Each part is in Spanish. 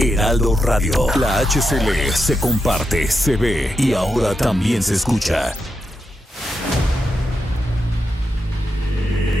Heraldo Radio. La HCL se comparte, se ve y ahora también se escucha.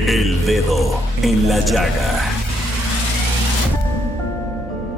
El dedo en la llaga.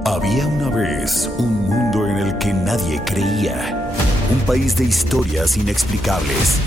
Había una vez un mundo en el que nadie creía. Un país de historias inexplicables.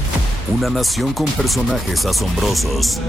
Una nación con personajes asombrosos.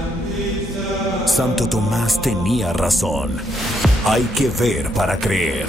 Santo Tomás tenía razón. Hay que ver para creer.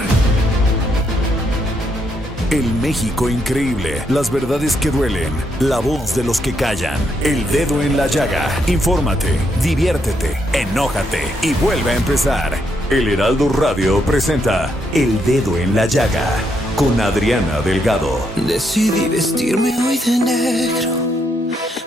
El México increíble, las verdades que duelen, la voz de los que callan, el dedo en la llaga. Infórmate, diviértete, enójate y vuelve a empezar. El Heraldo Radio presenta El Dedo en la Llaga con Adriana Delgado. Decidí vestirme hoy de negro,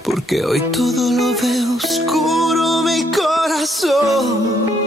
porque hoy todo lo veo oscuro mi corazón.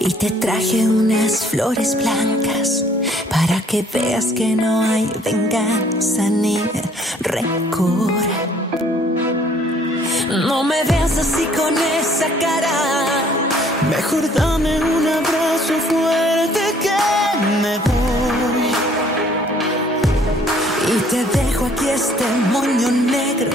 Y te traje unas flores blancas para que veas que no hay venganza ni rencor. No me veas así con esa cara. Mejor dame este moño negro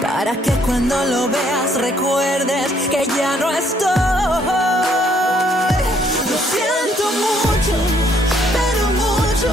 para que cuando lo veas recuerdes que ya no estoy. Lo siento mucho, pero mucho,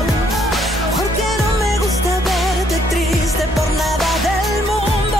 porque no me gusta verte triste por nada del mundo.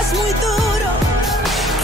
Es muy duro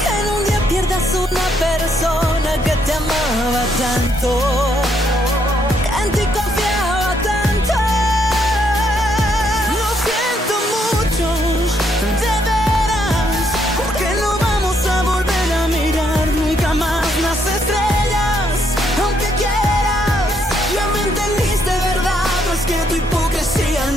que en un día pierdas una persona que te amaba tanto.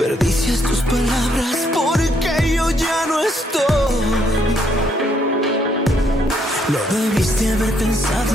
Desperdicias tus palabras porque yo ya no estoy. Lo debiste haber pensado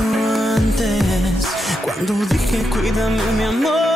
antes. Cuando dije cuídame mi amor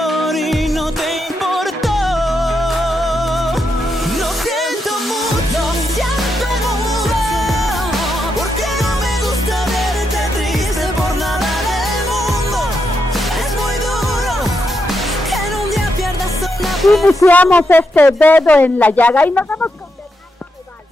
Iniciamos este dedo en la llaga y nos vamos con Fernando Noval.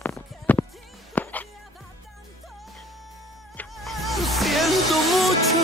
Lo siento mucho,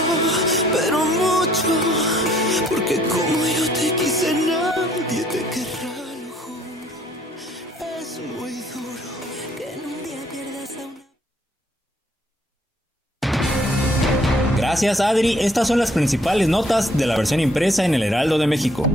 pero mucho, porque como yo te quise nadie te querrá, lo juro. Es muy duro Que en un día pierdas a una Gracias Adri, estas son las principales notas de la versión impresa en el Heraldo de México.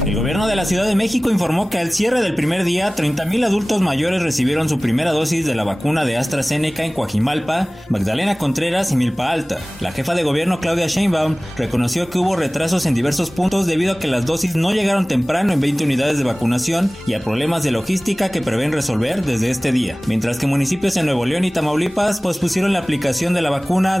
El gobierno de la Ciudad de México informó que al cierre del primer día, 30.000 adultos mayores recibieron su primera dosis de la vacuna de AstraZeneca en Coajimalpa, Magdalena Contreras y Milpa Alta. La jefa de gobierno Claudia Sheinbaum reconoció que hubo retrasos en diversos puntos debido a que las dosis no llegaron temprano en 20 unidades de vacunación y a problemas de logística que prevén resolver desde este día. Mientras que municipios en Nuevo León y Tamaulipas pospusieron la aplicación de la vacuna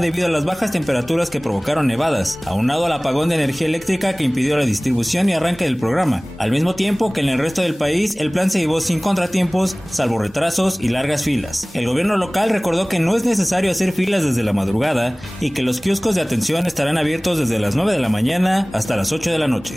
debido a las bajas temperaturas que provocaron nevadas, aunado al apagón de energía eléctrica que impidió la distribución y arranque del programa. Al mismo tiempo que en el resto del país el plan se llevó sin contratiempos, salvo retrasos y largas filas. El gobierno local recordó que no es necesario hacer filas desde la madrugada y que los kioscos de atención estarán abiertos desde las 9 de la mañana hasta las 8 de la noche.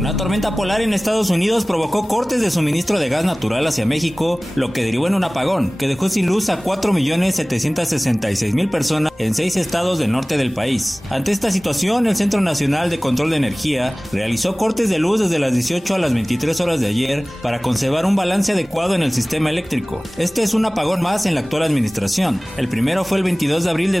Una tormenta polar en Estados Unidos provocó cortes de suministro de gas natural hacia México, lo que derivó en un apagón que dejó sin luz a 4.766.000 personas en seis estados del norte del país. Ante esta situación, el Centro Nacional de Control de Energía realizó cortes de luz desde las 18 a las 23 horas de ayer para conservar un balance adecuado en el sistema eléctrico. Este es un apagón más en la actual administración. El primero fue el 22 de abril de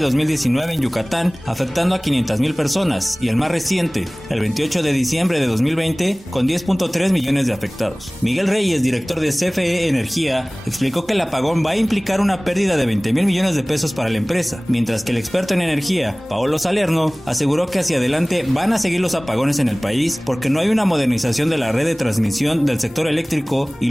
2019 en Yucatán, afectando a 500.000 personas, y el más reciente, el 28 de diciembre de 2020, con 10.3 millones de afectados. Miguel Reyes, director de CFE Energía, explicó que el apagón va a implicar una pérdida de 20 mil millones de pesos para la empresa, mientras que el experto en energía, Paolo Salerno, aseguró que hacia adelante van a seguir los apagones en el país porque no hay una modernización de la red de transmisión del sector eléctrico y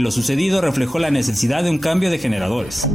lo sucedido reflejó la necesidad de un cambio de generadores.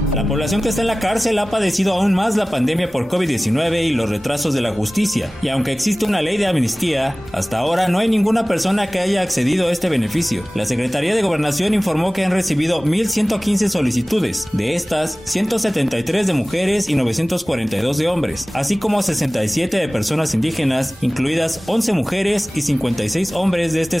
La población que está en la cárcel ha padecido aún más la pandemia por COVID-19 y los retrasos de la justicia, y aunque existe una ley de amnistía, hasta ahora no hay ninguna persona que haya accedido a este beneficio. La Secretaría de Gobernación informó que han recibido 1.115 solicitudes, de estas 173 de mujeres y 942 de hombres, así como 67 de personas indígenas, incluidas 11 mujeres y 56 hombres de este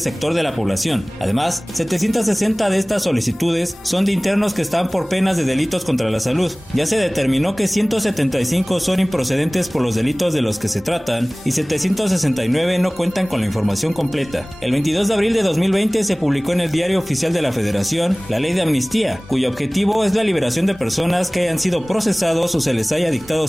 sector de la población. Además, 760 de estas solicitudes son de internos que están por penas de delitos contra la salud. Ya se determinó que 175 son improcedentes por los delitos de los que se tratan y 769 no cuentan con la información completa. El 22 de abril de 2020 se publicó en el Diario Oficial de la Federación la Ley de Amnistía, cuyo objetivo es la liberación de personas que hayan sido procesados o se les haya dictado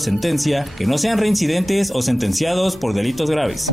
sentencia, que no sean reincidentes o sentenciados por delitos graves.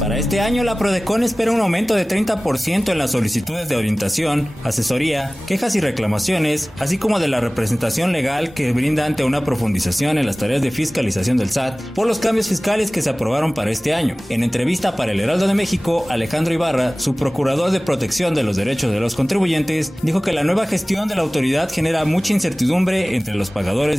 Para este año, la Prodecon espera un aumento de 30% en las solicitudes de orientación, asesoría, quejas y reclamaciones, así como de la representación legal que brinda ante una profundización en las tareas de fiscalización del SAT por los cambios fiscales que se aprobaron para este año. En entrevista para el Heraldo de México, Alejandro Ibarra, su procurador de protección de los derechos de los contribuyentes, dijo que la nueva gestión de la autoridad genera mucha incertidumbre entre los pagadores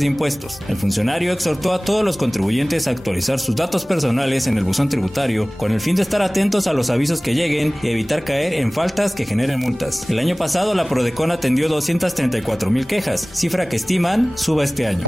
de impuestos. El funcionario exhortó a todos los contribuyentes a actualizar sus datos personales en el buzón tributario con el fin de estar atentos a los avisos que lleguen y evitar caer en faltas que generen multas. El año pasado la Prodecon atendió 234 mil quejas, cifra que estiman suba este año.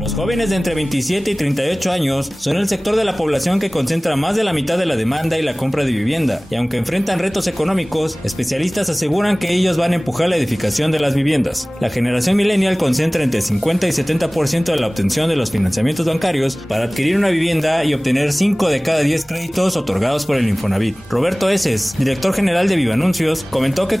Los jóvenes de entre 27 y 38 años son el sector de la población que concentra más de la mitad de la demanda y la compra de vivienda, y aunque enfrentan retos económicos, especialistas aseguran que ellos van a empujar la edificación de las viviendas. La generación millennial concentra entre 50 y 70% de la obtención de los financiamientos bancarios para adquirir una vivienda y obtener 5 de cada 10 créditos otorgados por el Infonavit. Roberto Eses, director general de Vivanuncios, comentó que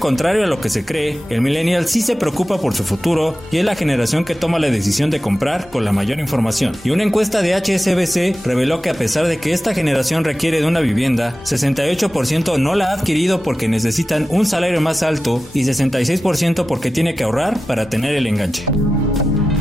contrario a lo que se cree, el millennial sí se preocupa por su futuro y es la generación que toma la decisión de comprar con la mayor información. Y una encuesta de HSBC reveló que a pesar de que esta generación requiere de una vivienda, 68% no la ha adquirido porque necesitan un salario más alto y 66% porque tiene que ahorrar para tener el enganche.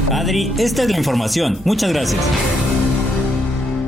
Adri, esta es la información. Muchas gracias.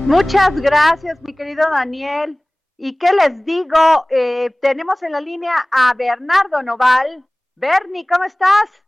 Muchas gracias, mi querido Daniel. ¿Y qué les digo? Eh, tenemos en la línea a Bernardo Noval. Bernie, ¿cómo estás?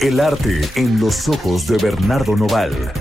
El arte en los ojos de Bernardo Noval.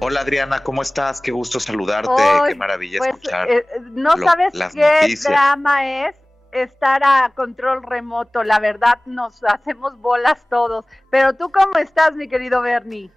Hola Adriana, ¿cómo estás? Qué gusto saludarte, Hoy, qué maravilla pues, escuchar. eh, no lo- sabes las qué noticias. drama es estar a control remoto. La verdad, nos hacemos bolas todos. Pero tú, ¿cómo estás, mi querido Bernie?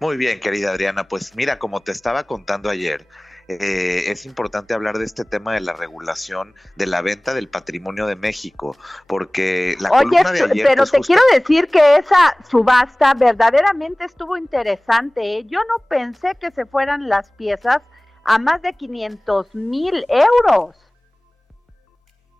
Muy bien, querida Adriana, pues mira, como te estaba contando ayer, eh, es importante hablar de este tema de la regulación de la venta del patrimonio de México, porque la Oye, columna de ayer... pero pues, te quiero decir que esa subasta verdaderamente estuvo interesante. ¿eh? Yo no pensé que se fueran las piezas a más de 500 mil euros.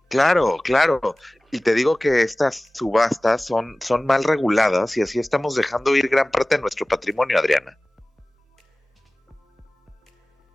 Claro, claro. Y te digo que estas subastas son, son mal reguladas y así estamos dejando ir gran parte de nuestro patrimonio, Adriana.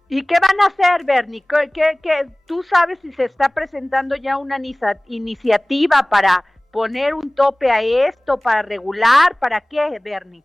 ¿Y qué van a hacer, Bernie? ¿Qué, qué- qué- tú sabes si se está presentando ya una iniciativa para poner un tope a esto, para regular? ¿Para qué, Bernie?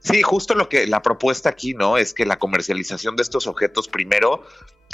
Sí, justo lo que la propuesta aquí, ¿no? Es que la comercialización de estos objetos, primero,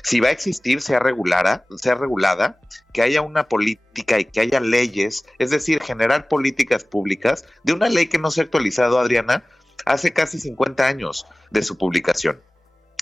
si va a existir, sea regulada, sea regulada, que haya una política y que haya leyes, es decir, generar políticas públicas de una ley que no se ha actualizado, Adriana, hace casi 50 años de su publicación.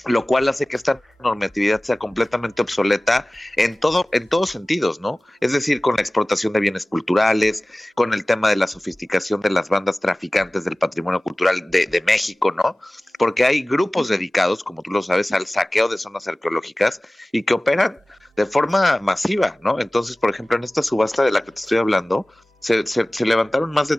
Lo cual hace que esta normatividad sea completamente obsoleta en todo en todos sentidos, ¿no? Es decir, con la exportación de bienes culturales, con el tema de la sofisticación de las bandas traficantes del patrimonio cultural de, de México, ¿no? Porque hay grupos dedicados, como tú lo sabes, al saqueo de zonas arqueológicas y que operan de forma masiva, ¿no? Entonces, por ejemplo, en esta subasta de la que te estoy hablando, se, se, levantaron más de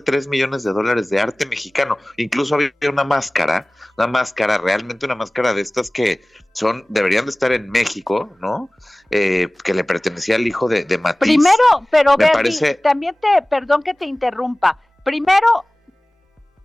3 millones de dólares de arte mexicano. Incluso había una máscara, una máscara, realmente una máscara de estas que son, deberían de estar en México, ¿no? Eh, que le pertenecía al hijo de, de Matiz. Primero, pero Me Bernie, parece- también te, perdón que te interrumpa. Primero,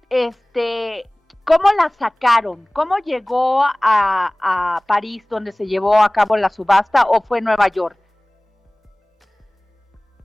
este, ¿cómo la sacaron? ¿Cómo llegó a, a París donde se llevó a cabo la subasta o fue Nueva York?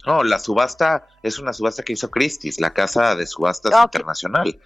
No, la subasta es una subasta que hizo Christie's, la casa de subastas internacional.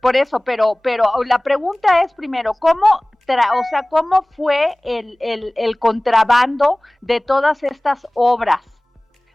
Por eso, pero, pero la pregunta es primero, ¿cómo, tra- o sea, cómo fue el, el, el contrabando de todas estas obras?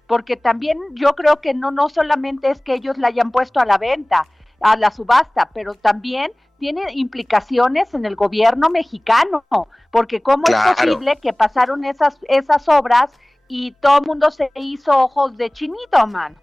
Porque también yo creo que no, no solamente es que ellos la hayan puesto a la venta, a la subasta, pero también tiene implicaciones en el gobierno mexicano, porque cómo Claro. es posible que pasaron esas, esas obras y todo el mundo se hizo ojos de chinito, man.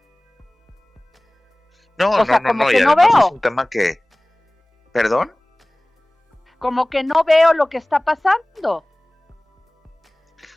No, O no, sea, no, como no, que y no además veo. es un tema que... ¿Perdón? Como que no veo lo que está pasando.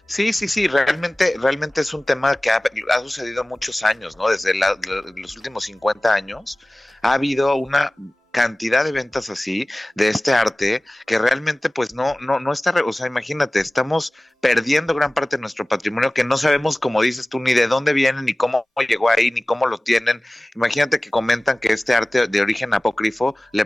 Sí, sí, sí, realmente, realmente es un tema que ha, sucedido muchos años, ¿no? Desde la- los últimos 50 años ha habido una cantidad de ventas así de este arte que realmente pues no no no está o sea imagínate estamos perdiendo gran parte de nuestro patrimonio que no sabemos como dices tú ni de dónde viene ni cómo llegó ahí ni cómo lo tienen imagínate que comentan que este arte de origen apócrifo le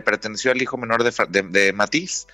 perteneció al hijo menor de, de, de Matisse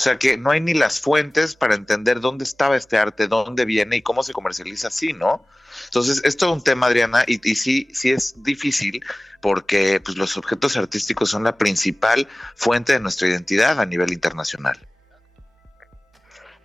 sea que no hay ni las fuentes para entender dónde estaba este arte, dónde viene y cómo se comercializa así, ¿no? Entonces, esto es un tema, Adriana, y, y sí, sí es difícil porque pues, los objetos artísticos son la principal fuente de nuestra identidad a nivel internacional.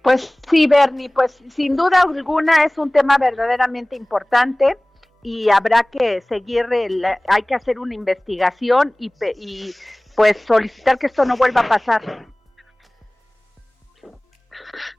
Pues sí, Bernie, pues sin duda alguna es un tema verdaderamente importante y habrá que seguir, el- hay que hacer una investigación y, y pues solicitar que esto no vuelva a pasar.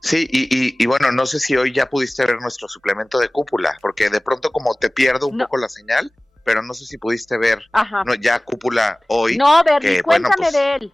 Sí, y, y, y bueno, no sé si hoy ya pudiste ver nuestro suplemento de cúpula, porque de pronto como te pierdo un No. poco la señal, pero no sé si pudiste ver Ajá. no, ya cúpula hoy. no, Bernie, que, bueno, cuéntame pues, de él.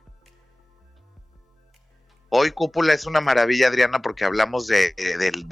Hoy Cúpula es una maravilla, Adriana, porque hablamos de,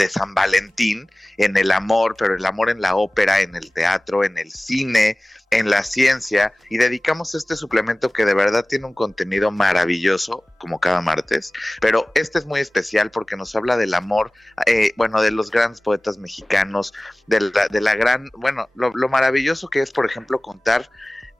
San Valentín, en el amor, pero el amor en la ópera, en el teatro, en el cine, en la ciencia, y dedicamos este suplemento que de verdad tiene un contenido maravilloso, como cada martes, pero este es muy especial porque nos habla del amor, eh, bueno, de los grandes poetas mexicanos, de la, de la gran, bueno, lo maravilloso que es, por ejemplo, contar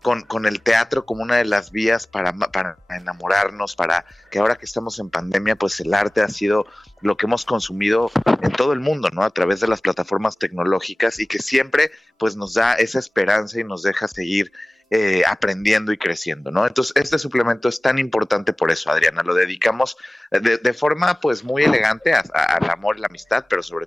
con, con, el teatro como una de las vías para, para, enamorarnos, para que ahora que estamos en pandemia, pues el arte ha sido lo que hemos consumido en todo el mundo, ¿no? A través de las plataformas tecnológicas y que siempre pues nos da esa esperanza y nos deja seguir eh, aprendiendo y creciendo, ¿no? Entonces, este suplemento es tan importante por eso, Adriana, lo dedicamos de, de forma pues muy elegante al amor la amistad, pero sobre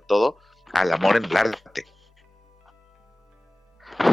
todo al amor en el arte.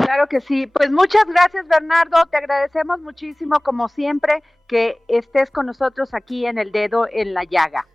Claro que sí. Pues muchas gracias, Bernardo. Te agradecemos muchísimo, como siempre, que estés con nosotros aquí en el dedo en la llaga.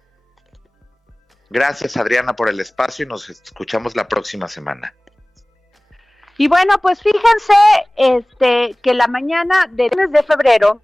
Gracias, Adriana, por el espacio y nos escuchamos la próxima semana. Y bueno, pues fíjense este, que la mañana del mes de febrero,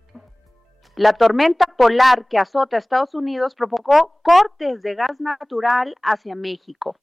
la tormenta polar que azota a Estados Unidos provocó cortes de gas natural hacia México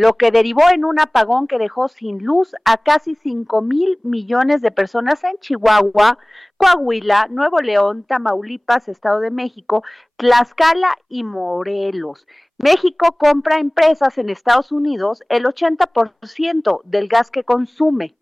lo que derivó en un apagón que dejó sin luz a casi 5 mil millones de personas en Chihuahua, Coahuila, Nuevo León, Tamaulipas, Estado de México, Tlaxcala y Morelos. México compra empresas en Estados Unidos el 80% del gas que consume.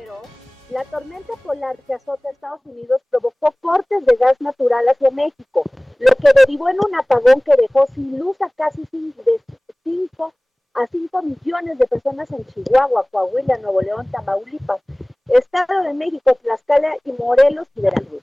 Febrero, la tormenta polar que azota a Estados Unidos provocó cortes de gas natural hacia México, lo que derivó en un apagón que dejó sin luz a casi 5 a 5 millones de personas en Chihuahua, Coahuila, Nuevo León, Tamaulipas, Estado de México, Tlaxcala y Morelos y Veracruz.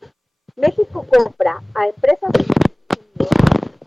México compra a empresas de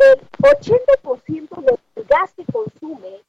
el 80% del gas que consume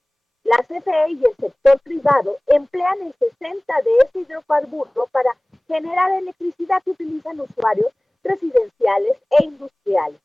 la CFE y el sector privado emplean el 60 de ese hidrocarburo para generar electricidad que utilizan usuarios residenciales e industriales.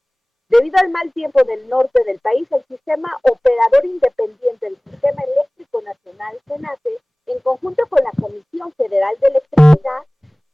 Debido al mal tiempo del norte del país, el sistema operador independiente del Sistema Eléctrico Nacional, SENACE, en conjunto con la Comisión Federal de Electricidad,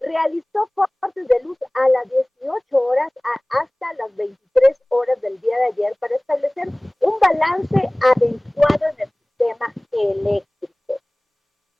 realizó cortes de luz a las 18 horas hasta las 23 horas del día de ayer para establecer un balance adecuado en el sistema eléctrico.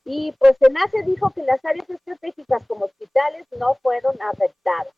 Y pues SENACE dijo que las áreas estratégicas como hospitales no fueron afectadas.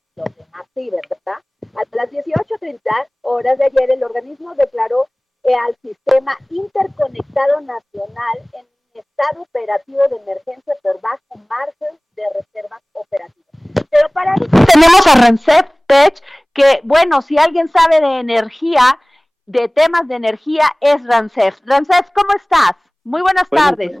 Los demás sí, ¿verdad? A las 18.30 horas de ayer el organismo declaró eh, al sistema interconectado nacional en estado operativo de emergencia por bajo margen de reservas operativas. Pero para eso tenemos a Rancef Tech, que bueno, si alguien sabe de energía, de temas de energía, es Rancef. Rancef, ¿cómo estás? Muy buenas, tardes.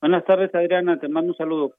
Buenas tardes, Adriana, te mando un saludo.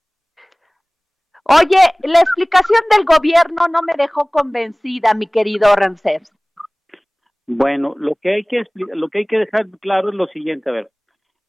Oye, la explicación del gobierno no me dejó convencida, mi querido Rancef. Bueno, lo que hay que lo que hay que dejar claro es lo siguiente, a ver,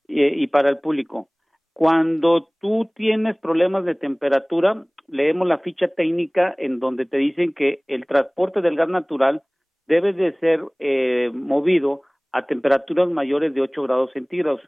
y, para el público. Cuando tú tienes problemas de temperatura, leemos la ficha técnica en donde te dicen que el transporte del gas natural debe de ser eh, movido a temperaturas mayores de 8 grados centígrados.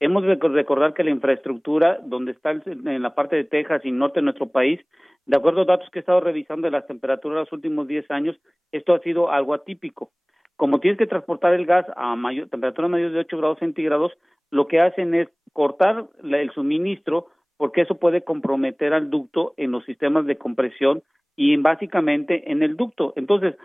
Hemos de recordar que la infraestructura, donde está en la parte de Texas y norte de nuestro país, de acuerdo a datos que he estado revisando de las temperaturas de los últimos 10 años, esto ha sido algo atípico. Como tienes que transportar el gas a mayor, temperatura mayor de 8 grados centígrados, lo que hacen es cortar el suministro porque eso puede comprometer al ducto en los sistemas de compresión y básicamente en el ducto. Entonces,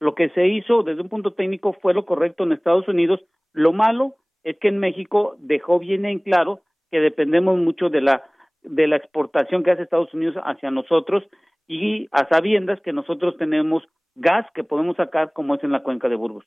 lo que se hizo desde un punto técnico fue lo correcto en Estados Unidos. Lo malo es que en México dejó bien en claro que dependemos mucho de la de la exportación que hace Estados Unidos hacia nosotros y a sabiendas que nosotros tenemos gas que podemos sacar como es en la cuenca de Burgos.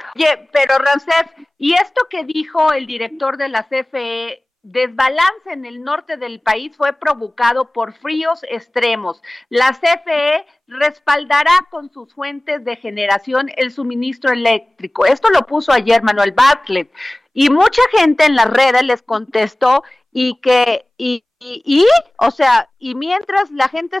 Oye, pero Ramsés, ¿y esto que dijo el director de la CFE desbalance en el norte del país fue provocado por fríos extremos. La CFE respaldará con sus fuentes de generación el suministro eléctrico. Esto lo puso ayer Manuel Bartlett. Y mucha gente en las redes les contestó y que, y, y, o sea, y mientras la gente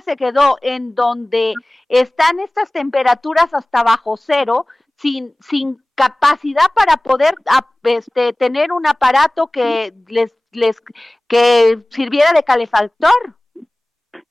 se quedó en donde están estas temperaturas hasta bajo cero, sin, sin capacidad para poder este, tener un aparato que les, les que sirviera de calefactor.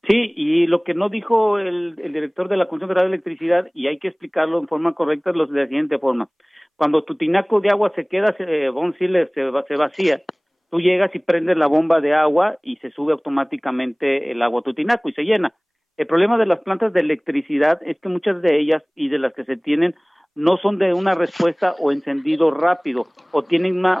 Sí, y lo que no dijo el, el director de la Comisión Federal de Electricidad, y hay que explicarlo en forma correcta, es de la siguiente forma. Cuando tu tinaco de agua se queda, se, se, se vacía, tú llegas y prendes la bomba de agua y se sube automáticamente el agua a tu tinaco y se llena. El problema de las plantas de electricidad es que muchas de ellas y de las que se tienen no son de una respuesta o encendido rápido o tienen una,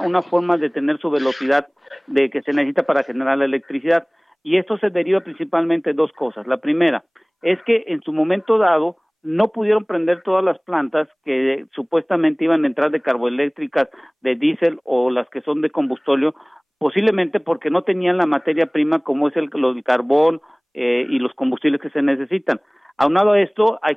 una forma de tener su velocidad de que se necesita para generar la electricidad. Y esto se deriva principalmente de dos cosas. La primera es que en su momento dado no pudieron prender todas las plantas que supuestamente iban a entrar de carboeléctricas, de diésel o las que son de combustóleo, posiblemente porque no tenían la materia prima como es el, el carbón eh, y los combustibles que se necesitan. Aunado a esto, hay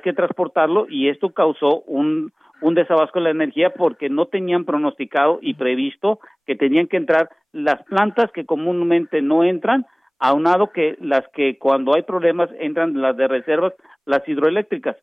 que transportarlo y esto causó un, un desabasco de la energía porque no tenían pronosticado y previsto que tenían que entrar las plantas que comúnmente no entran, aunado que las que cuando hay problemas entran las de reservas, las hidroeléctricas.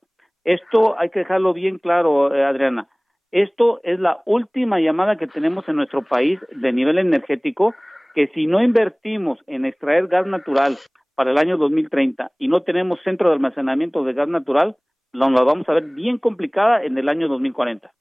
Esto hay que dejarlo bien claro, eh, Adriana. Esto es la última llamada que tenemos en nuestro país de nivel energético, que si no invertimos en extraer gas natural para el año 2030 y no tenemos centro de almacenamiento de gas natural, nos la vamos a ver bien complicada en el año 2040.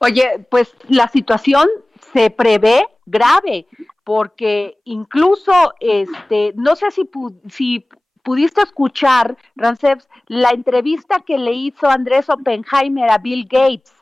Oye, pues la situación se prevé grave porque incluso este no sé si si pudiste escuchar Ranceps la entrevista que le hizo Andrés Oppenheimer a Bill Gates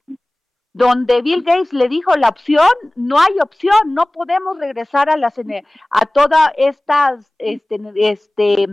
donde Bill Gates le dijo la opción, no hay opción, no podemos regresar a las a todas estas este, este,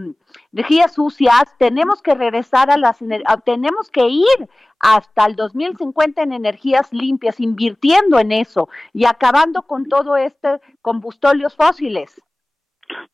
energías sucias, tenemos que regresar a las tenemos que ir hasta el 2050 en energías limpias, invirtiendo en eso y acabando con todo este combustorios fósiles.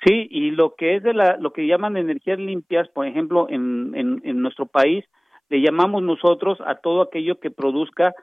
Sí, y lo que es de la, lo que llaman energías limpias, por ejemplo, en, en nuestro país, le llamamos nosotros a todo aquello que produzca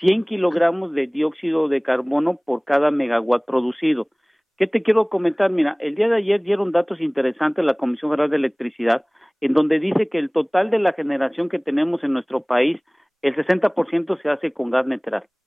100 kilogramos de dióxido de carbono por cada megawatt producido. ¿Qué te quiero comentar? Mira, el día de ayer dieron datos interesantes la Comisión Federal de Electricidad, en donde dice que el total de la generación que tenemos en nuestro país, el 60% se hace con gas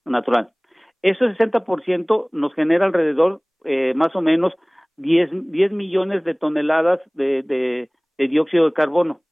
natural. Ese 60% nos genera alrededor, eh, más o menos, 10, 10 millones de toneladas de, de dióxido de carbono.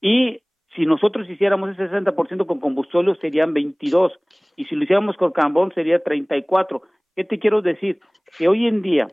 Y si nosotros hiciéramos ese 60% con combustible serían 22 y si lo hiciéramos con carbón sería 34. ¿Qué te quiero decir? Que hoy en día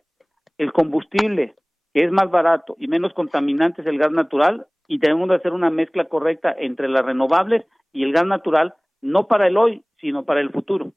el combustible que es más barato y menos contaminante es el gas natural y tenemos que hacer una mezcla correcta entre las renovables y el gas natural, no para el hoy, sino para el futuro.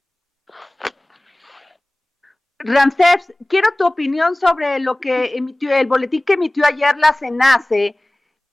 Ramsés, quiero tu opinión sobre lo que emitió el boletín que emitió ayer la CENACE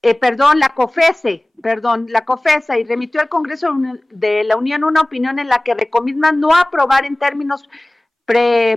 eh, perdón, la COFESE, perdón, la COFESA y remitió al Congreso de la Unión una opinión en la que recomienda no aprobar en términos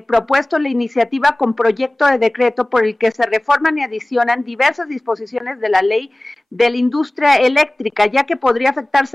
propuesto la iniciativa con proyecto de decreto por el que se reforman y adicionan diversas disposiciones de la ley de la industria eléctrica, ya que podría afectar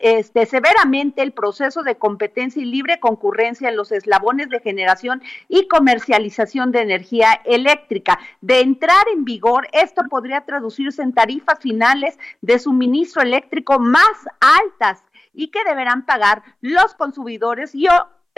este, severamente el proceso de competencia y libre concurrencia en los eslabones de generación y comercialización de energía eléctrica. De entrar en vigor, esto podría traducirse en tarifas finales de suministro eléctrico más altas y que deberán pagar los consumidores y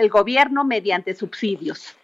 el gobierno mediante subsidios.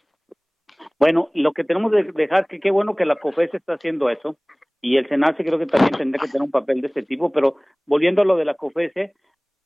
Bueno, lo que tenemos que dejar, que qué bueno que la COFES está haciendo eso, y el SENACE creo que también tendría que tener un papel de este tipo, pero volviendo a lo de la COFESE,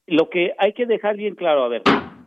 lo que hay que dejar bien claro, a ver,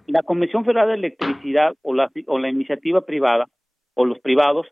la Comisión Federal de Electricidad o la, o la iniciativa privada o los privados,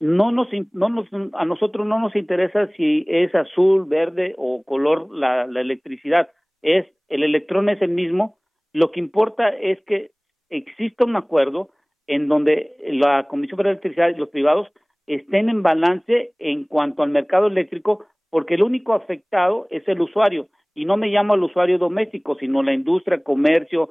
no nos, no nos, a nosotros no nos interesa si es azul, verde o color la, la electricidad, es el electrón es el mismo, lo que importa es que exista un acuerdo en donde la Comisión Federal de Electricidad y los privados estén en balance en cuanto al mercado eléctrico, porque el único afectado es el usuario, y no me llamo al usuario doméstico, sino la industria, comercio,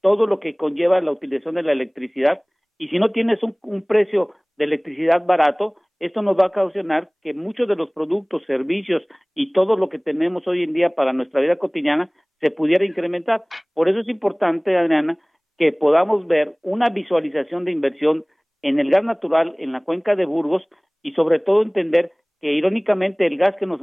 todo lo que conlleva la utilización de la electricidad, y si no tienes un, un precio de electricidad barato, esto nos va a ocasionar que muchos de los productos, servicios y todo lo que tenemos hoy en día para nuestra vida cotidiana se pudiera incrementar. Por eso es importante, Adriana, que podamos ver una visualización de inversión en el gas natural en la cuenca de Burgos y sobre todo entender que irónicamente el gas que nos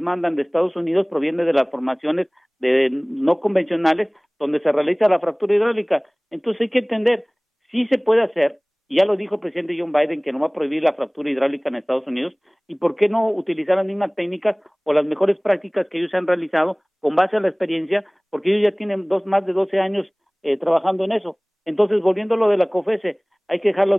mandan de Estados Unidos proviene de las formaciones de no convencionales donde se realiza la fractura hidráulica. Entonces hay que entender, sí se puede hacer, y ya lo dijo el presidente John Biden que no va a prohibir la fractura hidráulica en Estados Unidos, y por qué no utilizar las mismas técnicas o las mejores prácticas que ellos han realizado con base a la experiencia, porque ellos ya tienen dos, más de 12 años eh, trabajando en eso. Entonces, volviendo a lo de la COFESE, hay que dejarlo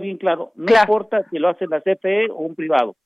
bien claro. No importa si lo hace la CFE o un privado.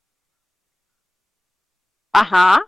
Ajá.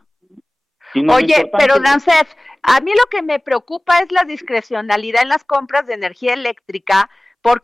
Oye, pero Dancef, a mí lo que me preocupa es la discrecionalidad en las compras de energía eléctrica por,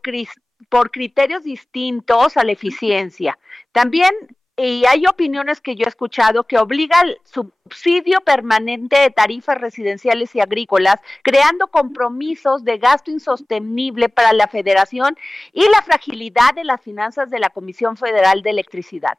por criterios distintos a la eficiencia. También y hay opiniones que yo he escuchado que obliga al subsidio permanente de tarifas residenciales y agrícolas, creando compromisos de gasto insostenible para la federación y la fragilidad de las finanzas de la Comisión Federal de Electricidad.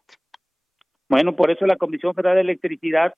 Bueno, por eso la Comisión Federal de Electricidad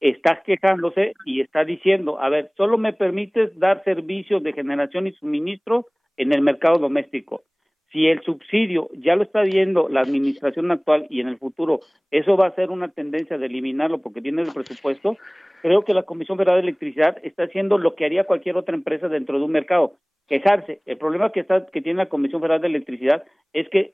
está quejándose y está diciendo, a ver, solo me permites dar servicios de generación y suministro en el mercado doméstico si el subsidio ya lo está viendo la administración actual y en el futuro eso va a ser una tendencia de eliminarlo porque tiene el presupuesto, creo que la Comisión Federal de Electricidad está haciendo lo que haría cualquier otra empresa dentro de un mercado, quejarse. El problema que está que tiene la Comisión Federal de Electricidad es que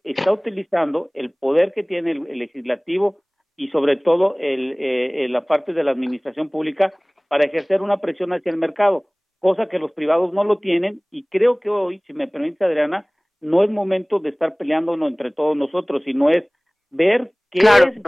está utilizando el poder que tiene el, legislativo y sobre todo el, eh, la parte de la administración pública para ejercer una presión hacia el mercado, cosa que los privados no lo tienen y creo que hoy, si me permite Adriana, no es momento de estar peleándonos entre todos nosotros, sino es ver qué, es,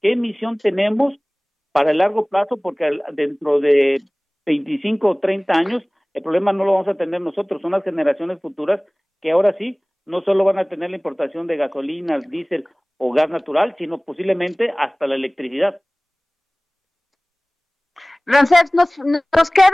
qué misión tenemos para el largo plazo, porque dentro de 25 o 30 años El problema no lo vamos a tener nosotros, son las generaciones futuras que ahora sí no solo van a tener la importación de gasolina, diésel o gas natural, sino posiblemente hasta la electricidad. Rancés, nos, nos queda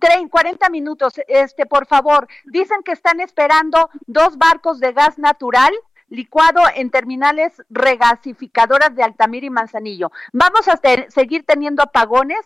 30, 40 minutos, este, por favor. Dicen que están esperando dos barcos de gas natural licuado en terminales regasificadoras de Altamira y Manzanillo. ¿Vamos a seguir teniendo apagones?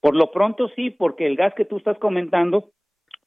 Por lo pronto sí, porque el gas que tú estás comentando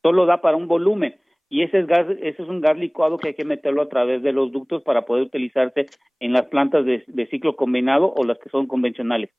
solo da para un volumen y ese es gas, ese es un gas licuado que hay que meterlo a través de los ductos para poder utilizarse en las plantas de, ciclo combinado o las que son convencionales.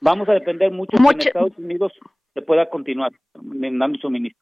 Vamos a depender mucho, mucho. que en Estados Unidos se pueda continuar dando suministro.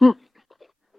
Mm.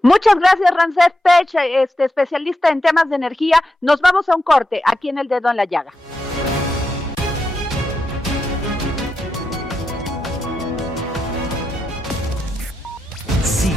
Muchas gracias, Rancés Pech, este especialista en temas de energía. Nos vamos a un corte aquí en el dedo en la llaga.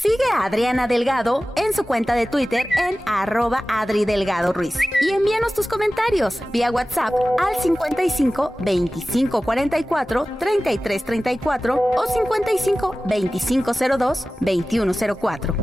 Sigue a Adriana Delgado en su cuenta de Twitter en arroba Adri Delgado Ruiz. Y envíanos tus comentarios vía WhatsApp al 55 25 44 33 34 o 55 25 02 21 04.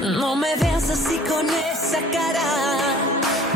No me veas así con esa cara.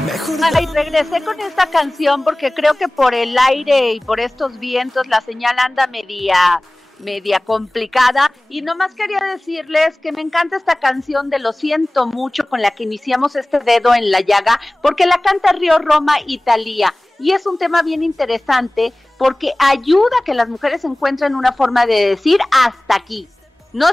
Mejor Ay, regresé con esta canción porque creo que por el aire y por estos vientos la señal anda media media complicada. Y nomás quería decirles que me encanta esta canción de Lo siento mucho con la que iniciamos este dedo en la llaga, porque la canta Río Roma Italia. Y es un tema bien interesante porque ayuda a que las mujeres encuentren una forma de decir hasta aquí. No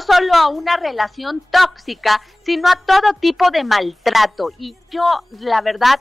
solo a una relación tóxica, sino a todo tipo de maltrato. Y yo, la verdad,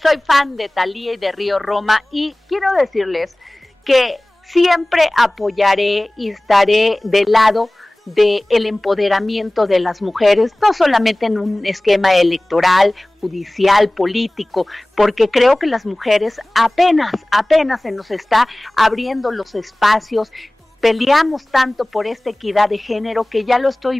soy fan de Talía y de Río Roma y quiero decirles que siempre apoyaré y estaré del lado del el empoderamiento de las mujeres, no solamente en un esquema electoral, judicial, político, porque creo que las mujeres apenas, apenas se nos está abriendo los espacios, peleamos tanto por esta equidad de género que ya lo estoy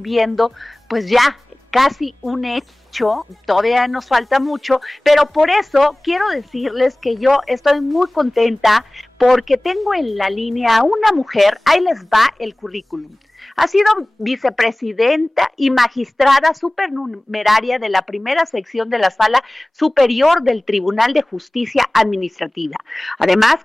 viendo, pues ya casi un hecho todavía nos falta mucho, pero por eso quiero decirles que yo estoy muy contenta porque tengo en la línea a una mujer, ahí les va el currículum. Ha sido vicepresidenta y magistrada supernumeraria de la primera sección de la Sala Superior del Tribunal de Justicia Administrativa. Además,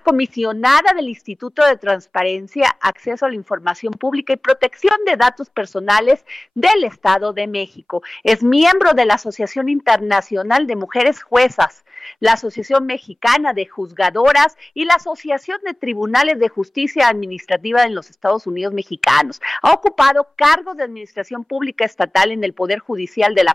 comisionada del Instituto de Transparencia, Acceso a la Información Pública y Protección de Datos Personales del Estado de México. Es miembro de la Asociación Internacional de Mujeres Juezas, la Asociación Mexicana de Juzgadoras y la Asociación de Tribunales de Justicia Administrativa en los Estados Unidos Mexicanos. Ocupado cargos de administración pública estatal en el Poder Judicial de la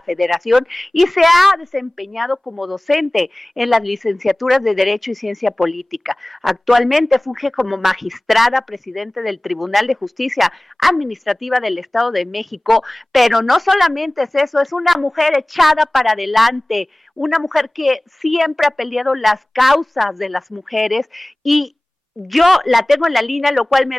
Federación y se ha desempeñado como docente en las licenciaturas de Derecho y Ciencia Política. Actualmente funge como magistrada presidente del Tribunal de Justicia Administrativa del Estado de México, pero no solamente es eso, es una mujer echada para adelante, una mujer que siempre ha peleado las causas de las mujeres y yo la tengo en la línea, lo cual me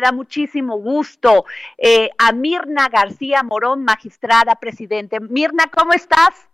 da muchísimo gusto. Eh, a Mirna García Morón, magistrada, presidente. Mirna, ¿cómo estás?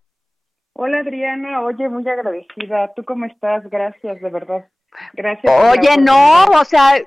Hola Adriana, oye, muy agradecida. ¿Tú cómo estás? Gracias, de verdad. Gracias. Oye, no, o sea,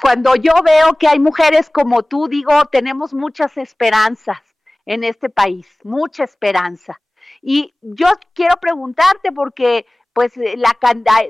cuando yo veo que hay mujeres como tú, digo, tenemos muchas esperanzas en este país, mucha esperanza. Y yo quiero preguntarte porque pues eh, la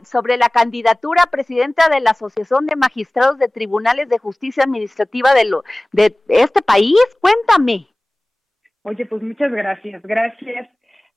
sobre la candidatura presidenta de la Asociación de Magistrados de Tribunales de Justicia Administrativa de, lo, de este país. Cuéntame. Oye, pues muchas gracias. Gracias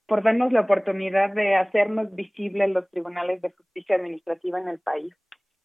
por darnos la oportunidad de hacernos visibles los tribunales de justicia administrativa en el país.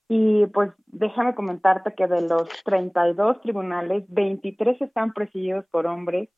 Y pues déjame comentarte que de los 32 tribunales, 23 están presididos por hombres,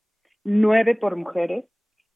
9 por mujeres,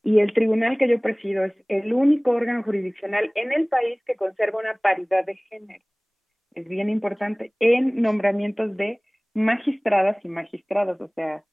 y el tribunal que yo presido es el único órgano jurisdiccional en el país que conserva una paridad de género. Es bien importante en nombramientos de magistradas y magistrados, o sea,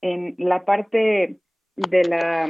en la parte de la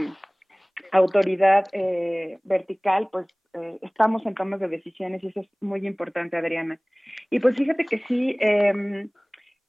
autoridad eh, vertical, pues eh, estamos en tomas de decisiones y eso es muy importante, Adriana. Y pues fíjate que sí, em,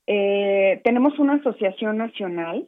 eh, tenemos una asociación nacional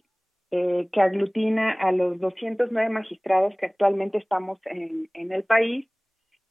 que aglutina a los 209 magistrados que actualmente estamos en, en el país.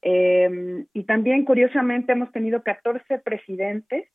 Em, y también, curiosamente, hemos tenido 14 presidentes,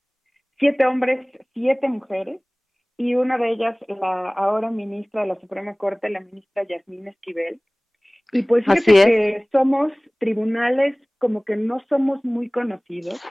siete hombres, siete mujeres, y una de ellas, la ahora ministra de la Suprema Corte, la ministra Yasmín Esquivel. Y pues fíjate que somos tribunales como que no somos muy conocidos,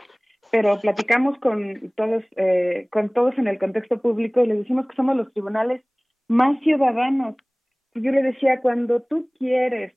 pero platicamos con todos, eh, con todos en el contexto público y les decimos que somos los tribunales más ciudadanos. Yo le decía, cuando tú quieres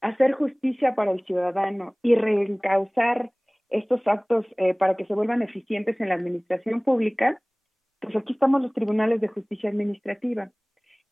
hacer justicia para el ciudadano y reencauzar estos actos eh, para que se vuelvan eficientes en la administración pública, pues aquí estamos los tribunales de justicia administrativa.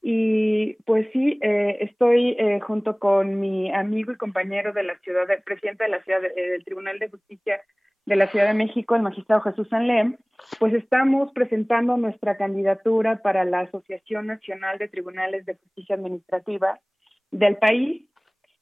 Y pues sí, eh, estoy eh, junto con mi amigo y compañero de la ciudad, de, presidente de la ciudad eh, del Tribunal de Justicia de la Ciudad de México, el magistrado Jesús Sanlem, pues estamos presentando nuestra candidatura para la Asociación Nacional de Tribunales de Justicia Administrativa del país.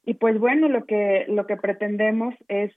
Y pues bueno, lo que, lo que pretendemos es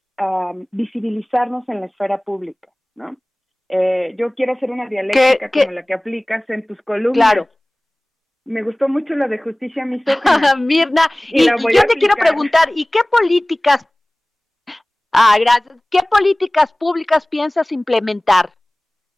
visibilizarnos en la esfera pública, ¿no? Eh, yo quiero hacer una dialéctica como la que aplicas en tus columnas. Claro. Me gustó mucho la de justicia misógina. Mirna, y, yo te quiero preguntar, ¿y qué políticas, ah, gracias, qué políticas públicas piensas implementar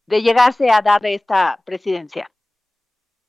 de llegarse a dar esta presidencia?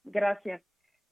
Gracias.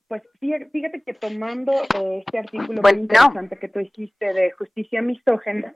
Pues fíjate que tomando eh, este artículo muy interesante que tú hiciste de justicia misógena,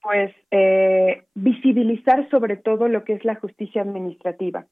pues eh, visibilizar sobre todo lo que es la justicia administrativa,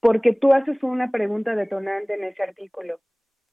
porque tú haces una pregunta detonante en ese artículo.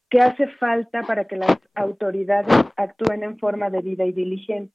¿Qué hace falta para que las autoridades actúen en forma de vida y diligente?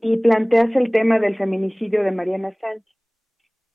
Y planteas el tema del feminicidio de Mariana Sánchez.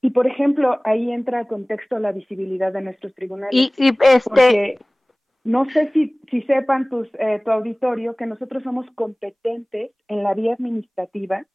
Y por ejemplo, ahí entra a contexto la visibilidad de nuestros tribunales. Y, este, no sé si, si sepan tus, eh, tu auditorio que nosotros somos competentes en la vía administrativa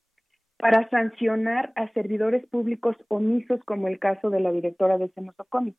para sancionar a servidores públicos omisos, como el caso de la directora de Senosocomi,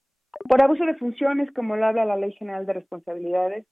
por abuso de funciones, como lo habla la Ley General de Responsabilidades,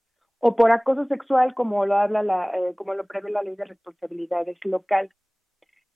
o por acoso sexual, como lo habla la, eh, como lo prevé la Ley de Responsabilidades local.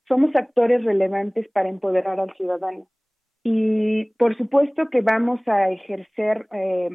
Somos actores relevantes para empoderar al ciudadano. Y por supuesto que vamos a ejercer eh,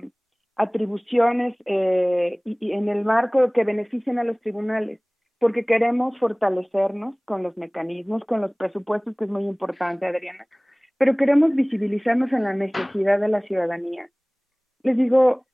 atribuciones eh, y en el marco que beneficien a los tribunales porque queremos fortalecernos con los mecanismos, con los presupuestos, que es muy importante, Adriana, pero queremos visibilizarnos en la necesidad de la ciudadanía. Les digo,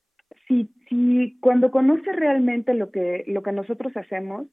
si, si cuando conoces realmente lo que, lo que nosotros hacemos,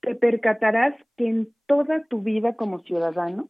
te percatarás que en toda tu vida como ciudadano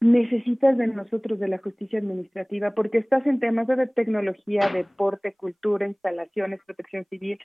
necesitas de nosotros, de la justicia administrativa, porque estás en temas de tecnología, deporte, cultura, instalaciones, protección civil,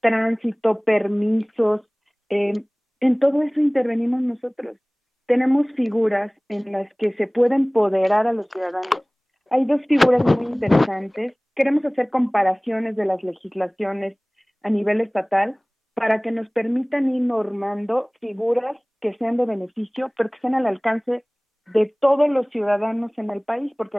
tránsito, permisos, eh, en todo eso intervenimos nosotros. Tenemos figuras en las que se puede empoderar a los ciudadanos. Hay dos figuras muy interesantes. Queremos hacer comparaciones de las legislaciones a nivel estatal para que nos permitan ir normando figuras que sean de beneficio, pero que sean al alcance de todos los ciudadanos en el país, porque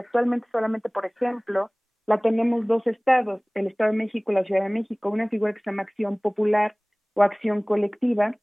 actualmente solamente, por ejemplo, la tenemos dos estados, el Estado de México y la Ciudad de México, una figura que se llama Acción Popular o acción colectiva,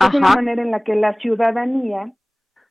es una manera en la que la ciudadanía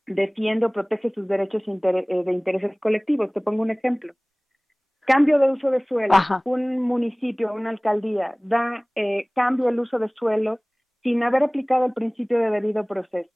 defiende o protege sus derechos eh, de intereses colectivos. Te pongo un ejemplo. Cambio de uso de suelo. Un municipio, una alcaldía da eh, cambio el uso de suelo sin haber aplicado el principio de debido proceso.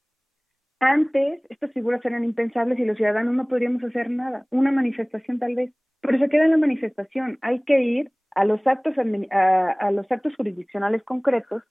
Antes, estas figuras eran impensables y los ciudadanos no podríamos hacer nada. Una manifestación tal vez, pero se queda en la manifestación. Hay que ir a los actos, a los actos jurisdiccionales concretos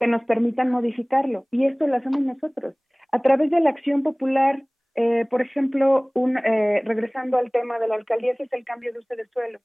que nos permitan modificarlo. Y esto lo hacemos nosotros. A través de la acción popular, eh, por ejemplo, un, eh, regresando al tema de la alcaldía, ese es el cambio de uso de suelo.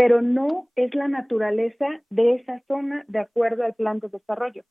pero no es la naturaleza de esa zona de acuerdo al plan de desarrollo.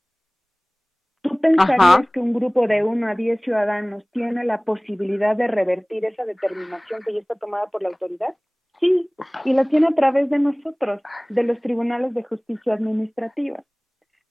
¿Tú pensarías que un grupo de uno a diez ciudadanos tiene la posibilidad de revertir esa determinación que ya está tomada por la autoridad? Sí, y la tiene a través de nosotros, de los tribunales de justicia administrativa.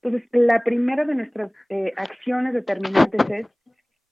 Entonces, la primera de nuestras eh, acciones determinantes es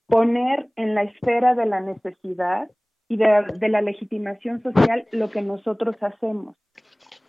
poner en la esfera de la necesidad y de, la legitimación social lo que nosotros hacemos.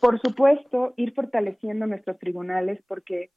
Por supuesto, ir fortaleciendo nuestros tribunales porque,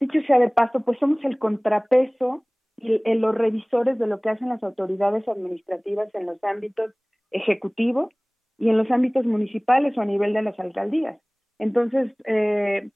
dicho sea de paso, pues somos el contrapeso y los revisores de lo que hacen las autoridades administrativas en los ámbitos ejecutivos y en los ámbitos municipales o a nivel de las alcaldías. Entonces, eh,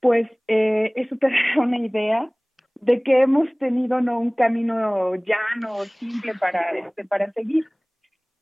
pues eh, eso te da una idea de que hemos tenido no un camino llano, simple para, este, para seguir.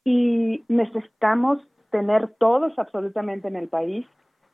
Y necesitamos tener todos absolutamente en el país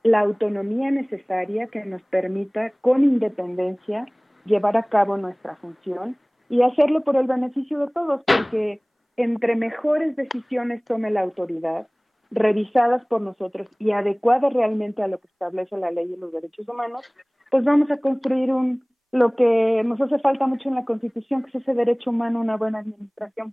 la autonomía necesaria que nos permita con independencia llevar a cabo nuestra función y hacerlo por el beneficio de todos, porque entre mejores decisiones tome la autoridad, revisadas por nosotros y adecuadas realmente a lo que establece la ley y los derechos humanos, pues vamos a construir un lo que nos hace falta mucho en la Constitución, que es ese derecho humano, una buena administración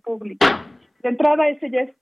pública. De entrada, ese ya es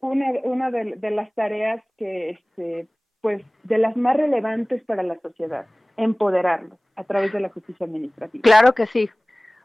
una, una de, de las tareas que, este, pues, de las más relevantes para la sociedad, empoderarlo a través de la justicia administrativa. Claro que sí.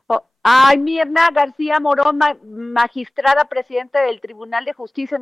Oh, ay, Mirna García Morón, magistrada presidenta del Tribunal de Justicia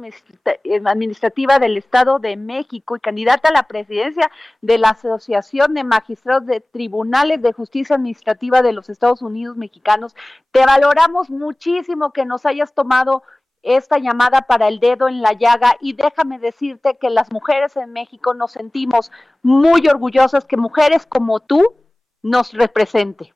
eh, Administrativa del Estado de México y candidata a la presidencia de la Asociación de Magistrados de Tribunales de Justicia Administrativa de los Estados Unidos Mexicanos. Te valoramos muchísimo que nos hayas tomado esta llamada para el dedo en la llaga y déjame decirte que las mujeres en México nos sentimos muy orgullosas que mujeres como tú nos represente.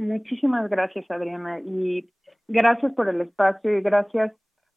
Muchísimas gracias, Adriana, y gracias por el espacio y gracias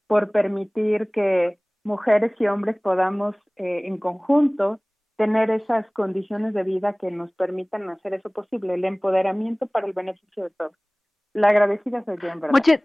por permitir que mujeres y hombres podamos eh, en conjunto tener esas condiciones de vida que nos permitan hacer eso posible, el empoderamiento para el beneficio de todos. La agradecida soy yo, en verdad. Muchas,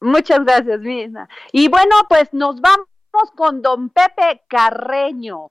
muchas gracias, Mirna. Y bueno, pues nos vamos con don Pepe Carreño.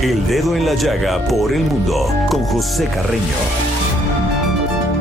El dedo en la llaga por el mundo con José Carreño.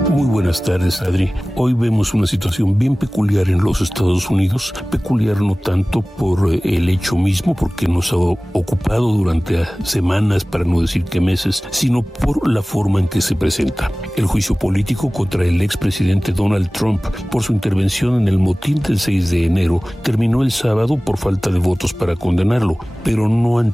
Muy buenas tardes, Adri. Hoy vemos una situación bien peculiar en los Estados Unidos, peculiar no tanto por eh, el hecho mismo, porque nos ha ocupado durante semanas, para no decir que meses, sino por la forma en que se presenta. El juicio político contra el expresidente Donald Trump por su intervención en el motín del 6 de enero terminó el sábado por falta de votos para condenarlo, pero no han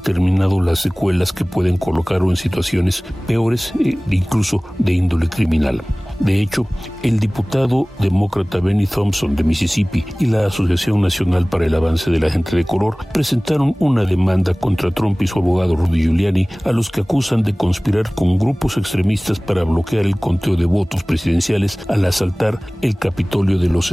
terminado las secuelas que pueden colocarlo en situaciones peores, eh, incluso de índole criminal. De hecho, el diputado demócrata Benny Thompson de Mississippi y la Asociación Nacional para el Avance de la Gente de Color presentaron una demanda contra Trump y su abogado Rudy Giuliani, a los que acusan de conspirar con grupos extremistas para bloquear el conteo de votos presidenciales al asaltar el Capitolio de los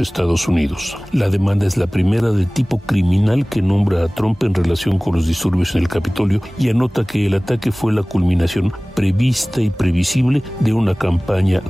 Estados Unidos. La demanda es la primera de tipo criminal que nombra a Trump en relación con los disturbios en el Capitolio y anota que el ataque fue la culminación prevista y previsible de una campaña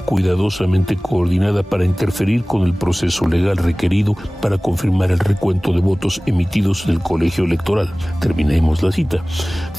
cuidadosamente coordinada para interferir con el proceso legal requerido para confirmar el recuento de votos emitidos en el colegio electoral. Terminemos la cita.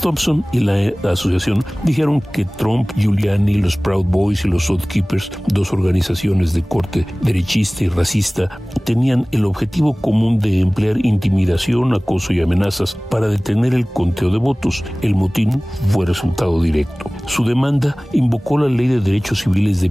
Thompson y la asociación dijeron que Trump, Giuliani, los Proud Boys y los Keepers, dos organizaciones de corte derechista y racista, tenían el objetivo común de emplear intimidación, acoso y amenazas para detener el conteo de votos. El motín fue resultado directo. Su demanda invocó la Ley de Derechos Civiles de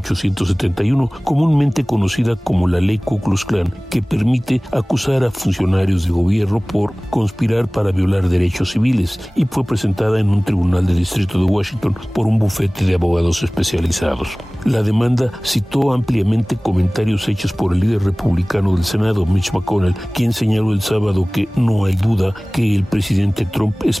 1871, comúnmente conocida como la Ley Ku Klux Klan, que permite acusar a funcionarios de gobierno por conspirar para violar derechos civiles y fue presentada en un tribunal de distrito de Washington por un bufete de abogados especializados. La demanda citó ampliamente comentarios hechos por el líder republicano del Senado, Mitch McConnell, quien señaló el sábado que no hay duda que el presidente Trump es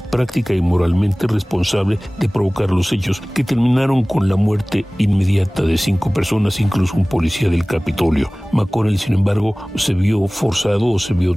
práctica y moralmente responsable de provocar los hechos que terminaron con la muerte inmediata de cinco personas, incluso un policía del Capitolio. McConnell, sin embargo, se vio forzado o se vio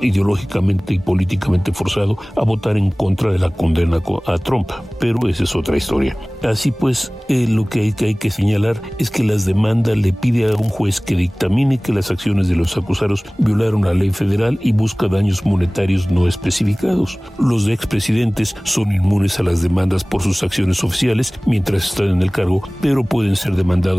ideológicamente y políticamente forzado a votar en contra de la condena a Trump, pero esa es otra historia. Así pues, eh, lo que hay, que hay que señalar es que las demandas le pide a un juez que dictamine que las acciones de los acusados violaron la ley federal y busca daños monetarios no especificados. Los expresidentes son inmunes a las demandas por sus acciones oficiales mientras están en el cargo, pero pueden ser demandados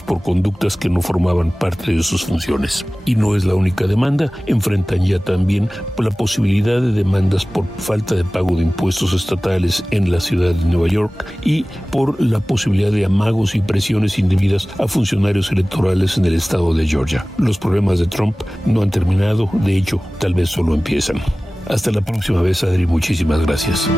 por conductas que no formaban parte de sus funciones. Y no es la única demanda, enfrentan ya también la posibilidad de demandas por falta de pago de impuestos estatales en la ciudad de Nueva York y por la posibilidad de amagos y presiones indebidas a funcionarios electorales en el estado de Georgia. Los problemas de Trump no han terminado, de hecho, tal vez solo empiezan. Hasta la próxima vez, Adri, muchísimas gracias.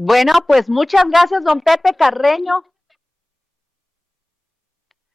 Bueno, pues muchas gracias, don Pepe Carreño.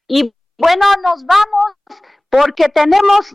Y bueno, nos vamos porque tenemos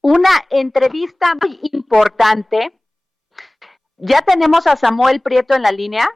una entrevista muy importante. Ya tenemos a Samuel Prieto en la línea.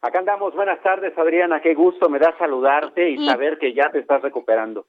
Acá andamos. Buenas tardes, Adriana. Qué gusto me da saludarte y, saber que ya te estás recuperando.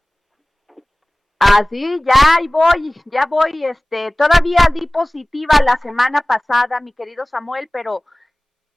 Así, ya ahí voy, ya voy. Este, todavía di positiva la semana pasada, mi querido Samuel, pero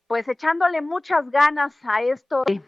pues echándole muchas ganas a esto de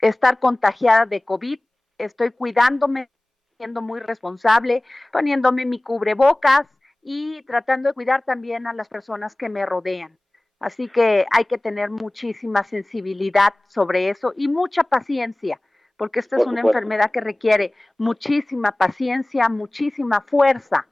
estar contagiada de COVID. Estoy cuidándome, siendo muy responsable, poniéndome mi cubrebocas y tratando de cuidar también a las personas que me rodean. Así que hay que tener muchísima sensibilidad sobre eso y mucha paciencia, porque esta es una enfermedad que requiere muchísima paciencia, muchísima fuerza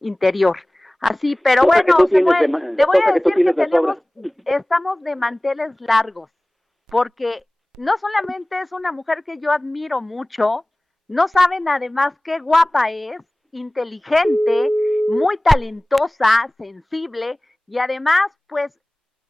interior. Así, pero bueno, te voy a decir que, tenemos, estamos de manteles largos, porque no solamente es una mujer que yo admiro mucho, no saben además qué guapa es, inteligente, muy talentosa, sensible y además pues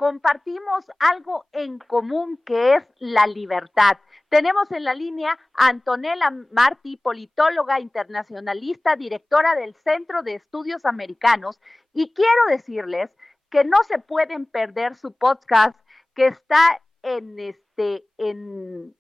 compartimos algo en común que es la libertad. Tenemos en la línea a Antonella Martí, politóloga internacionalista, directora del Centro de Estudios Americanos, y quiero decirles que no se pueden perder su podcast que está en este en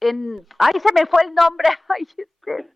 en ay se me fue el nombre ay este,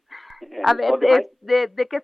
a ver de, de, de que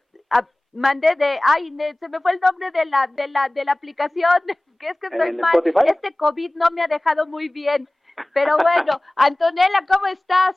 mandé de, ay, se me fue el nombre de la, de la, de la aplicación, que es que estoy mal, este COVID no me ha dejado muy bien, pero bueno, Antonella, ¿cómo estás?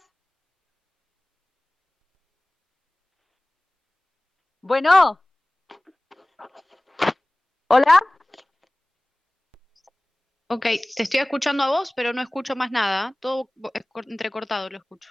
Bueno. Hola. Ok, te estoy escuchando a vos, pero no escucho más nada. Todo entrecortado lo escucho.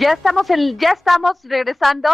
Ya estamos en, ya estamos regresando.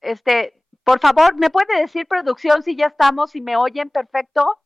Este, por favor, ¿me puede decir producción si ya estamos, si me oyen perfecto?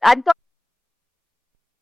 Antonio,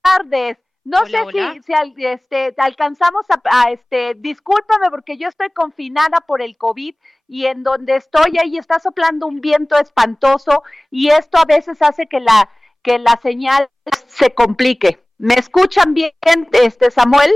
tardes. No sé si, si este, alcanzamos a, este, discúlpame porque yo estoy confinada por el COVID y en donde estoy ahí está soplando un viento espantoso y esto a veces hace que la, que la señal se complique. ¿Me escuchan bien, este Samuel?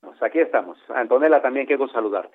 Pues aquí estamos. Antonella, también quiero saludarte.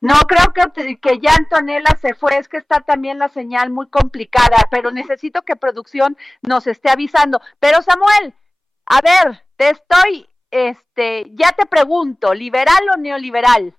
No, creo que, que ya Antonella se fue, es que está también la señal muy complicada, pero necesito que producción nos esté avisando. Pero Samuel, a ver, te estoy, este, ya te pregunto, ¿liberal o neoliberal?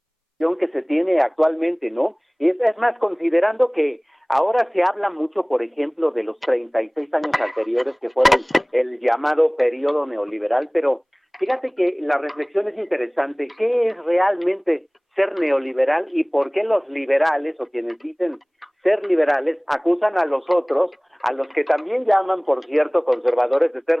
que se tiene actualmente, ¿no? Y es más, considerando que Ahora se habla mucho, por ejemplo, de los 36 años anteriores que fueron el llamado periodo neoliberal, pero fíjate que la reflexión es interesante. ¿Qué es realmente ser neoliberal y por qué los liberales o quienes dicen ser liberales acusan a los otros, a los que también llaman, por cierto, conservadores, de ser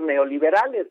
neoliberales?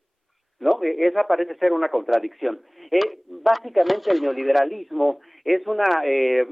¿no? E, esa parece ser una contradicción. Eh, básicamente el neoliberalismo es una eh,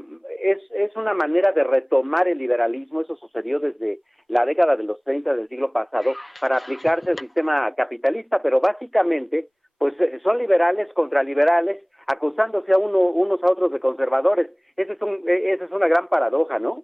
es, es una manera de retomar el liberalismo, eso sucedió desde la década de los 30 del siglo pasado, para aplicarse al sistema capitalista, pero básicamente pues eh, son liberales contra liberales, acusándose a uno, unos a otros de conservadores. Ese es un, eh, esa es una gran paradoja, ¿no?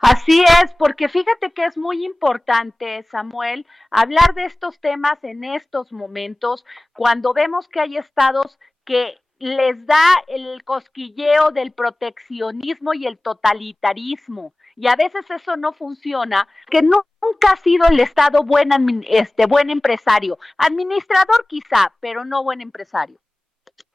Así es, porque fíjate que es muy importante, Samuel, hablar de estos temas en estos momentos, cuando vemos que hay estados que les da el cosquilleo del proteccionismo y el totalitarismo. Y a veces eso no funciona, que nunca ha sido el Estado buen, este, buen empresario. Administrador quizá, pero no buen empresario.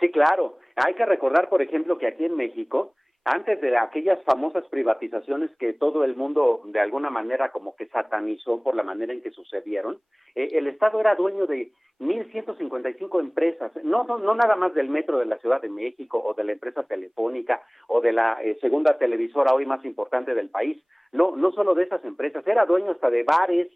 Sí, claro. Hay que recordar, por ejemplo, que aquí en México antes de aquellas famosas privatizaciones que todo el mundo de alguna manera como que satanizó por la manera en que sucedieron, eh, el Estado era dueño de 1.155 empresas, no, no, nada más del metro de la Ciudad de México o de la empresa telefónica o de la eh, segunda televisora hoy más importante del país, no, no solo de esas empresas, era dueño hasta de bares,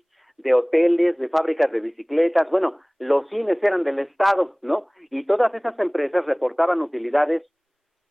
de hoteles, de fábricas de bicicletas, bueno, los cines eran del Estado, ¿no? Y todas esas empresas reportaban utilidades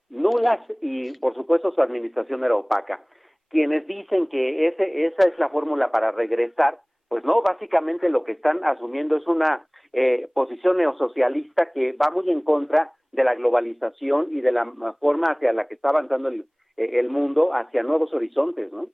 nulas y por supuesto su administración era opaca. Quienes dicen que ese, esa es la fórmula para regresar, pues no, básicamente lo que están asumiendo es una eh, posición neosocialista que va muy en contra de la globalización y de la forma hacia la que está avanzando el, eh, el mundo hacia nuevos horizontes, ¿no?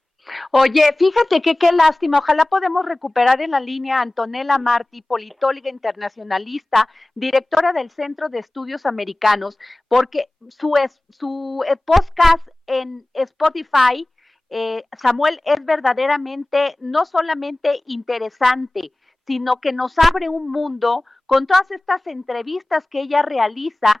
Oye, fíjate que qué lástima, ojalá podemos recuperar en la línea a Antonella Martí, politóloga internacionalista, directora del Centro de Estudios Americanos, porque su, su eh, podcast en Spotify, eh, Samuel, es verdaderamente no solamente interesante, sino que nos abre un mundo con todas estas entrevistas que ella realiza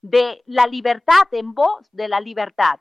de la libertad, en voz de la libertad.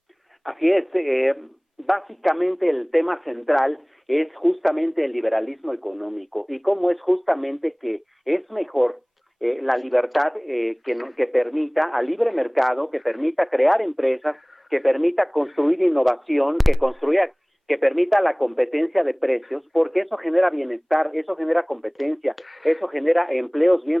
Así es, eh, básicamente el tema central es justamente el liberalismo económico y cómo es justamente que es mejor eh, la libertad eh, que, que permita al libre mercado, que permita crear empresas, que permita construir innovación, que construya que permita la competencia de precios, porque eso genera bienestar, eso genera competencia, eso genera empleos bien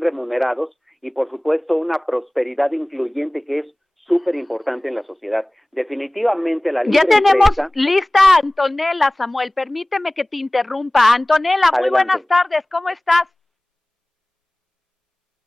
remunerados y por supuesto una prosperidad incluyente que es súper importante en la sociedad. Definitivamente la Ya tenemos lista Antonella, Samuel. Permíteme que te interrumpa. Antonella, muy buenas tardes. ¿Cómo estás?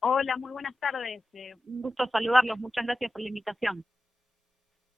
Hola, muy buenas tardes. Eh, un gusto saludarlos. Muchas gracias por la invitación.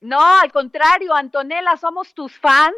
No, al contrario, Antonella, somos tus fans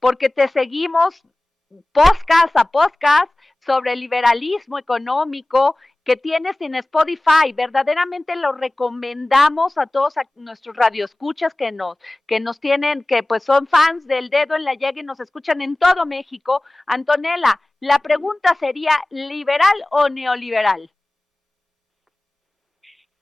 porque te seguimos podcast a podcast sobre el liberalismo económico que tienes en Spotify. Verdaderamente lo recomendamos a todos nuestros radioescuchas que nos, que nos tienen, que pues son fans del dedo en la llaga y nos escuchan en todo México. Antonella, la pregunta sería, ¿liberal o neoliberal?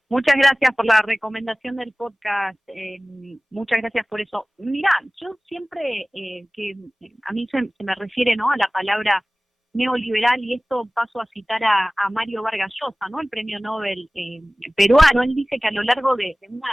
Muchas gracias por la recomendación del podcast. Eh, muchas gracias por eso. Mira, yo siempre eh, que a mí se, se, me refiere ¿no? a la palabra neoliberal y esto paso a citar a, Mario Vargas Llosa, ¿no? El premio Nobel eh, peruano. Él dice que a lo largo de, una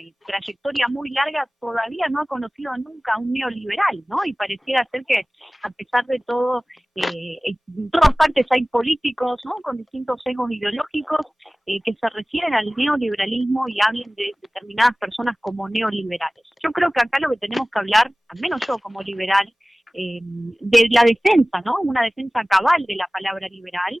trayectoria muy larga todavía no ha conocido nunca a un neoliberal, ¿no? Y pareciera ser que a pesar de todo, eh, en todas partes hay políticos, ¿no? Con distintos sesgos ideológicos eh, que se refieren al neoliberalismo y hablen de determinadas personas como neoliberales. Yo creo que acá lo que tenemos que hablar, al menos yo como liberal, eh, de la defensa, ¿no? Una defensa cabal de la palabra liberal.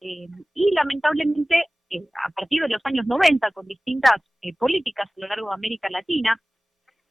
Eh, y lamentablemente, eh, a partir de los años 90, con distintas políticas a lo largo de América Latina,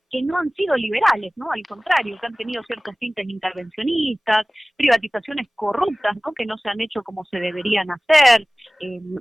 que no han sido liberales, ¿no? Al contrario, que han tenido ciertos tintes intervencionistas, privatizaciones corruptas, ¿no? Que no se han hecho como se deberían hacer,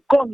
con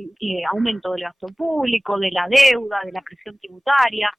aumento del gasto público, de la deuda, de la presión tributaria.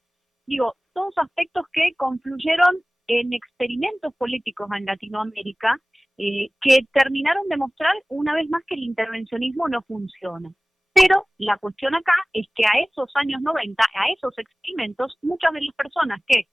Digo, todos aspectos que confluyeron en experimentos políticos en Latinoamérica eh, que terminaron de mostrar una vez más que el intervencionismo no funciona. Pero la cuestión acá es que a esos años 90, a esos experimentos, muchas de las personas que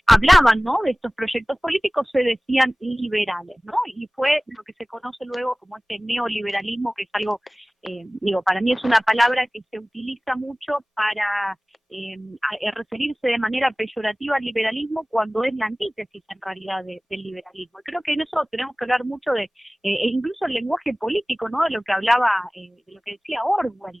hablaban ¿no? de estos proyectos políticos se decían liberales, ¿no? Y fue lo que se conoce luego como este neoliberalismo, que es algo, eh, digo, para mí es una palabra que se utiliza mucho para em, eh, referirse de manera peyorativa al liberalismo cuando es la antítesis en realidad del liberalismo. Y creo que en eso tenemos que hablar mucho de, eh, e incluso el lenguaje político, ¿no? De lo que hablaba, de lo que decía Orwell,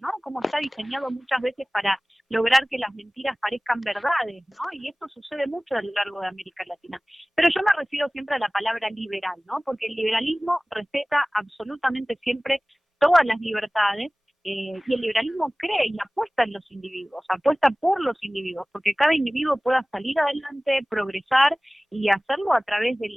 ¿no? Cómo está diseñado muchas veces para lograr que las mentiras parezcan verdades, ¿no? Y esto sucede mucho a lo largo de América Latina. Pero yo me refiero siempre a la palabra liberal, ¿no? Porque el liberalismo respeta absolutamente siempre todas las libertades eh, y el liberalismo cree y apuesta en los individuos, apuesta por los individuos, porque cada individuo pueda salir adelante, progresar y hacerlo a través del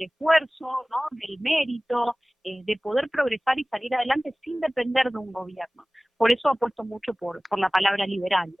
esfuerzo, ¿no? del mérito, eh, de poder progresar y salir adelante sin depender de un gobierno. Por eso apuesto mucho por, por la palabra liberal.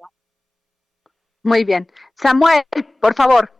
Muy bien. Samuel, por favor.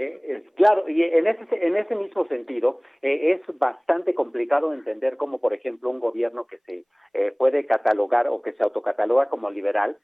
Eh, claro, y en ese, en ese mismo sentido, eh, es bastante complicado entender cómo, por ejemplo, un gobierno que se eh, puede catalogar o que se autocataloga como liberal,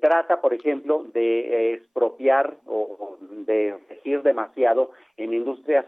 trata, por ejemplo, de expropiar o, de regir demasiado en industrias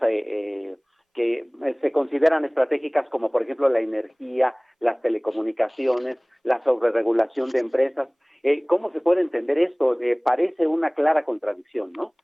que se consideran estratégicas como por ejemplo la energía, las telecomunicaciones, la sobreregulación de empresas. ¿Cómo se puede entender esto? parece una clara contradicción, ¿no?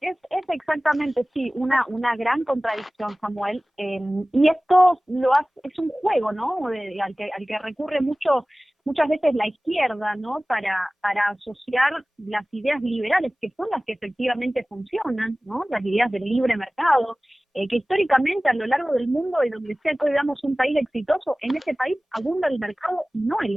Es, es exactamente, sí, una, una gran contradicción, Samuel. Em, y esto lo hace, es un juego, ¿no? al, que, al que recurre mucho, muchas veces la izquierda, ¿no? Para, para asociar las ideas liberales, que son las que efectivamente funcionan, ¿no? Las ideas del libre mercado, eh, que históricamente a lo largo del mundo y donde sea que hoy veamos un país exitoso, en ese país abunda el mercado y no el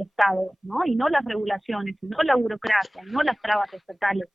Estado, ¿no? Y no las regulaciones, y no la burocracia, y no las trabas estatales.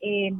Eh,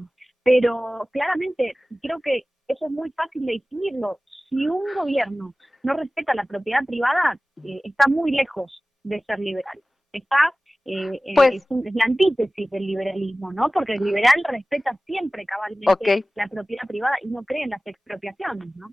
pero claramente creo que eso es muy fácil de definirlo. Si un gobierno no respeta la propiedad privada, eh, está muy lejos de ser liberal. Está eh, eh, pues, es, la antítesis del liberalismo, ¿no? Porque el liberal respeta siempre cabalmente la propiedad privada y no cree en las expropiaciones, ¿no?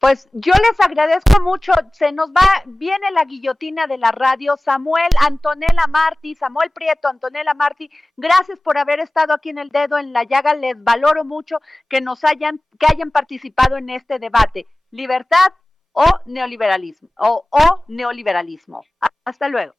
Pues yo les agradezco mucho. Se nos va, viene la guillotina de la radio. Samuel, Antonella Martí, Samuel Prieto, Antonella Martí, gracias por haber estado aquí en el dedo en la llaga. Les valoro mucho que nos hayan, que hayan participado en este debate. Libertad o neoliberalismo, o, o neoliberalismo. Hasta luego.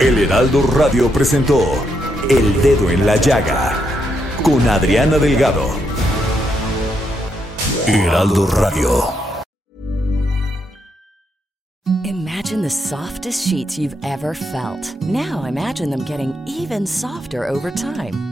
El Heraldo Radio presentó El Dedo en la Llaga con Adriana Delgado. Heraldo Radio. Imagine the softest sheets you've ever felt. Now imagine them getting even softer over time.